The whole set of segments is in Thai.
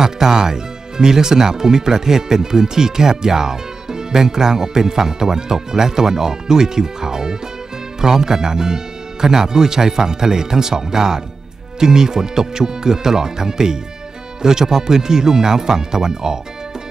ภาคใต้มีลักษณะภูมิประเทศเป็นพื้นที่แคบยาว แบ่งกลางออกเป็นฝั่งตะวันตกและตะวันออกด้วยทิวเขา พร้อมกันนั้น ขนาบด้วยชายฝั่งทะเลทั้งสองด้าน จึงมีฝนตกชุกเกือบตลอดทั้งปี โดยเฉพาะพื้นที่ลุ่มน้ำฝั่งตะวันออก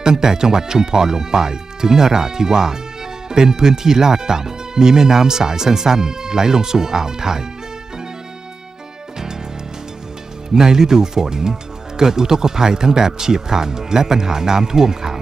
ตั้งแต่จังหวัดชุมพรลงไปถึงนราธิวาสเป็นพื้นที่ลาดต่ำมีแม่น้ำสายสั้นๆ ไหลลงสู่อ่าวไทย ในฤดูฝน กิดอุทกภัยทั้งแบบเฉียบพลันและปัญหาน้ำท่วมขัง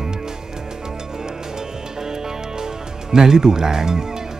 ในฤดูแล้ง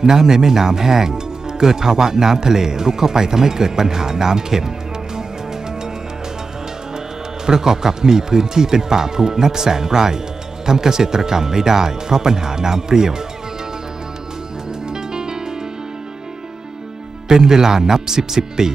น้ำในแม่น้ำแห้ง เกิดภาวะน้ำทะเลรุกเข้าไปทำให้เกิดปัญหาน้ำเค็ม ประกอบกับมีพื้นที่เป็นป่าพุนับแสนไร่ทำเกษตรกรรมไม่ได้เพราะปัญหาน้ำเปรี้ยว เป็นเวลานับ 10 10 ปี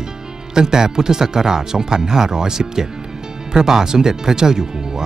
ตั้งแต่พุทธศักราช 2517 พระบาทสมเด็จพระเจ้าอยู่หัว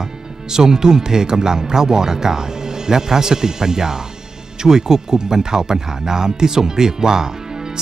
ทรงทุ่มเทกำลังพระวรกายและพระสติปัญญา ช่วยควบคุมบรรเทาปัญหาน้ำที่ทรงเรียกว่า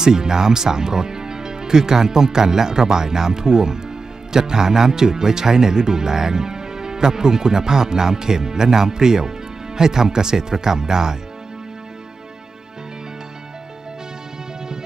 สี่น้ำสามรสคือการป้องกันและระบายน้ำท่วม จัดหาน้ำจืดไว้ใช้ในฤดูแล้ง ปรับปรุงคุณภาพน้ำเค็มและน้ำเปรี้ยว ให้ทำเกษตรกรรมได้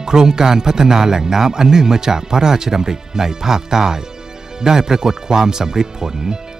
โครงการพัฒนาแหล่งน้ำอันเนื่องมาจากพระราชดำริในภาคใต้ ได้ปรากฏความสำเร็จผล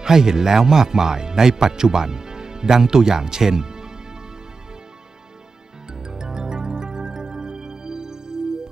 ให้เห็นแล้วมากมายในปัจจุบัน ดังตัวอย่างเช่น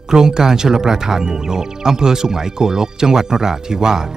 โครงการชลประทานหมู่โนะอำเภอสุไหงโกลก จังหวัดนราธิวาส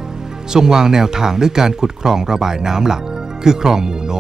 ทรงวางแนวทางด้วยการขุดคลองระบายน้ำหลัก คือคลองหมู่โน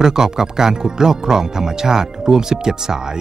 ประกอบกับการขุดลอกคลองธรรมชาติรวม 17 สาย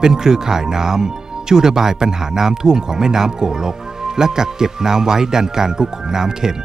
เป็นเครือข่ายน้ำช่วยระบายปัญหาน้ำท่วมของแม่น้ำโกลก และกักเก็บน้ำไว้ดันการรุกของน้ำเค็ม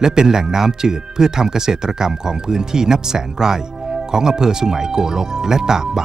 และเป็นแหล่งน้ำจืดเพื่อทำเกษตรกรรมของพื้นที่นับแสนไร่ ของอำเภอสุไหงโกลกและตากใบ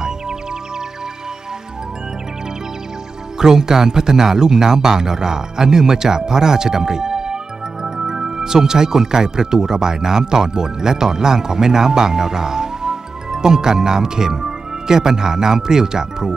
โครงการพัฒนาลุ่มน้ำบางนาราอันเนื่องมาจากพระราชดำริ ทรงใช้กลไกประตูระบายน้ำตอนบนและตอนล่างของแม่น้ำบางนารา ป้องกันน้ำเค็ม แก้ปัญหาน้ำเปรี้ยวจากพรุ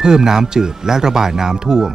เพิ่มน้ำจืดและระบายน้ำท่วม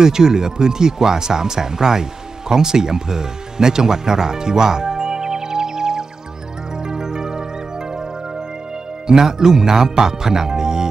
พื่อช่วยเหลือพื้นที่กว่า 3 0 0แสนไร่ของ 4 อำเภอในจังหวัดนราธิวาส ณ ลุ่มน้ำปากผนังนี้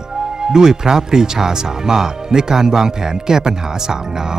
ด้วยพระปรีชาสามารถในการวางแผนแก้ปัญหาสามน้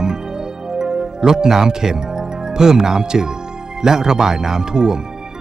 ำ ลดน้ำเค็ม เพิ่มน้ำจืด และระบายน้ำท่วม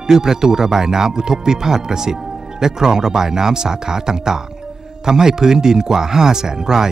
ด้วยประตูระบายน้ำอุทกวิพาทประสิทธิ์ และคลองระบายน้ำสาขาต่างๆทำให้พื้นดินกว่า 5 0 0แสนไร่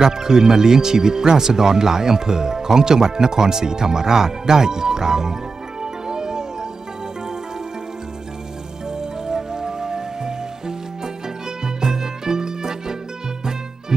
กลับคืนมาเลี้ยงชีวิตราษฎรหลายอำเภอของจังหวัดนครศรีธรรมราชได้อีกครั้ง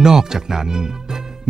นอกจากนั้น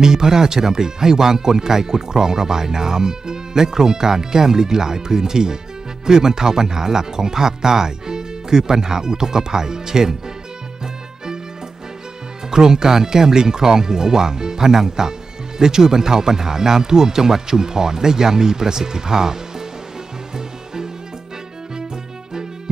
มีพระราชดำริให้วางกลไกขุดคลองระบายน้ำและโครงการแก้มลิงหลายพื้นที่ เพื่อบรรเทาปัญหาหลักของภาคใต้ คือปัญหาอุทกภัย เช่น โครงการแก้มลิงคลองหัววังพนังตัก ได้ช่วยบรรเทาปัญหาน้ำท่วมจังหวัดชุมพรได้อย่างมีประสิทธิภาพ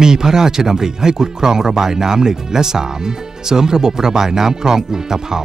มีพระราชดำริให้ขุดคลองระบายน้ำหนึ่งและ3เสริมระบบระบายน้ำคลองอู่ตะเภา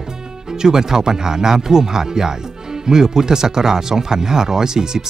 ช่วยบรรเทาปัญหาน้ำท่วมหาดใหญ่ เมื่อพุทธศักราช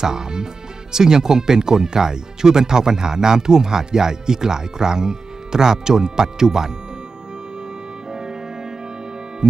2543 ซึ่งยังคงเป็นกลไกช่วยบรรเทาปัญหาน้ำท่วมหาดใหญ่อีกหลายครั้ง ตราบจนปัจจุบัน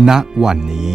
ณวันนี้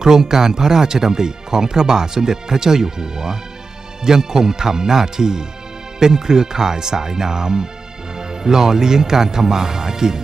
โครงการพระราชดำริของพระบาทสมเด็จพระเจ้าอยู่หัว ยังคงทำหน้าที่เป็นเครือข่ายสายน้ำหล่อเลี้ยงการทำมาหากิน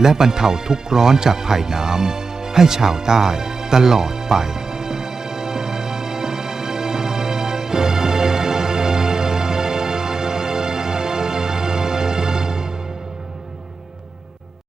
และบรรเทาทุกข์ร้อนจากภัยน้ำให้ชาวใต้ตลอดไป